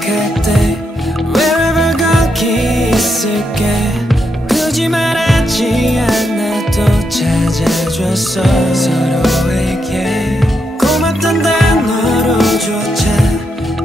그때 기 있을게. 굳이 말하지 않아도 찾아줬어. 서로에게 고맙던 단어로조차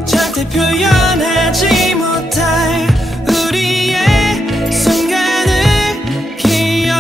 절대 표현하지 못할 우리의 순간을 기억해줘.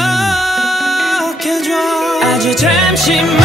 아주 잠시만.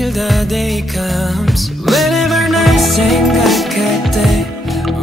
Till the day comes Whenever 날 생각할 때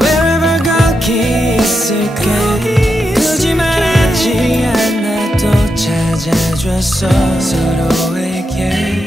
Wherever 거기 있을게 굳이 말하지 않아도 찾아줬어 서로에게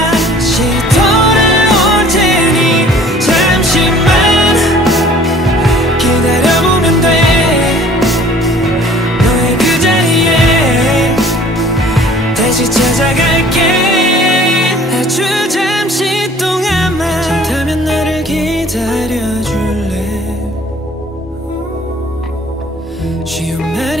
쉬운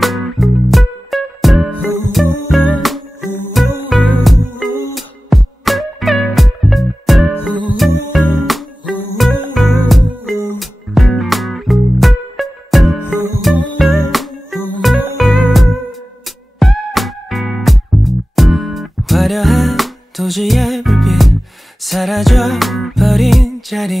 화려한 도시의 불빛 사라져버린 자리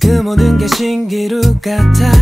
그 모든 게 신기루 같아.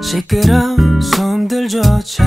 시끄러운 소음들조차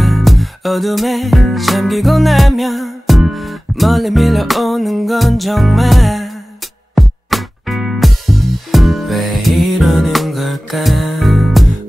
어둠에 잠기고 나면 멀리 밀려오는 건 정말 왜 이러는 걸까?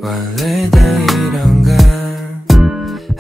원래 다 이런가?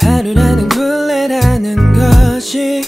하루라는 굴레라는 것이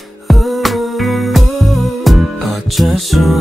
어쩔 수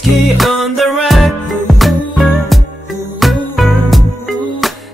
whiskey on the rock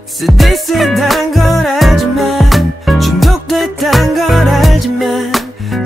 쓰디쓰단 걸 알지만 중독됐단 걸 알지만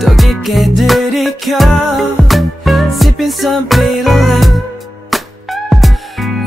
더 깊게 들이켜. Sipping some bitter life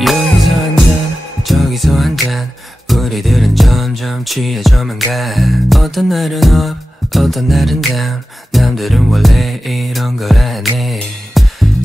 여기서 한잔 저기서 한잔. 우리들은 점점 취해져만 가. 어떤 날은 up 어떤 날은 down. 남들은 원래 이런 걸 안해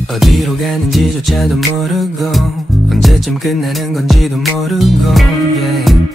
어디로 가는지조차도 모르고 언제쯤 끝나는 건지도 모르고 yeah.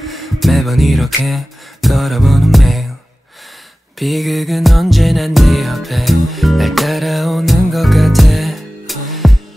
매번 이렇게 걸어보는 매일 비극은 언제나 네 옆에 날 따라오는 것 같아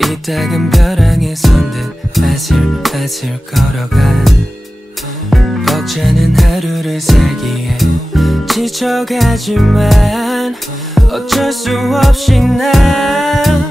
이 작은 벼랑에 선듯 아슬아슬 걸어가 벅차는 하루를 살기에 지쳐가지만 어쩔 수 없이 난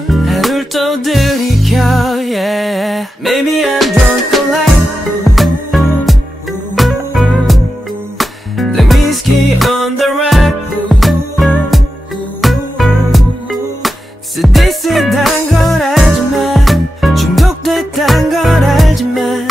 쓰디쓰단 걸 알지만 중독됐단 걸 알지만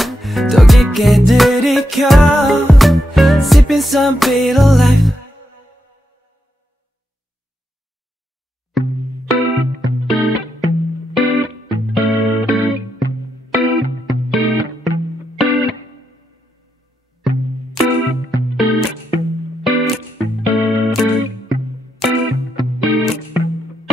더 깊게 들이켜. Sipping some p i l l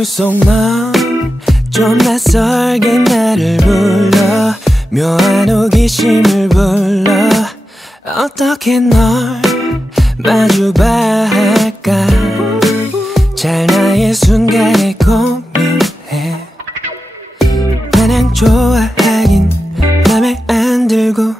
물속 넌좀 낯설게 나를 불러 묘한 호기심을 불러 어떻게 널 마주봐야 할까 잘 나의 순간에 고민해 마냥 좋아하긴 맘에 안 들고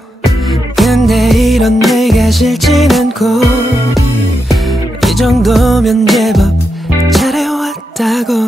근데 이런 내가 싫진 않고 이 정도면 제법 잘해왔다고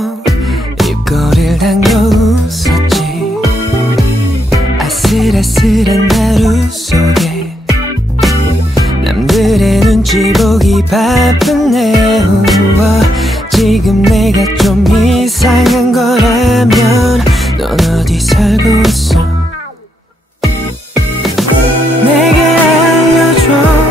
지금 내가 좀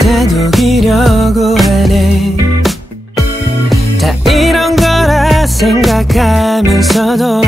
되돌이려고 하네. 다 이런 거라 생각하면서도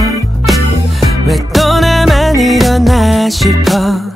왜 또 나만 이러나 싶어?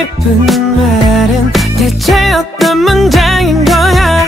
싶은 말은 대체 어떤 문장인 거야.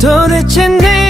도대체 내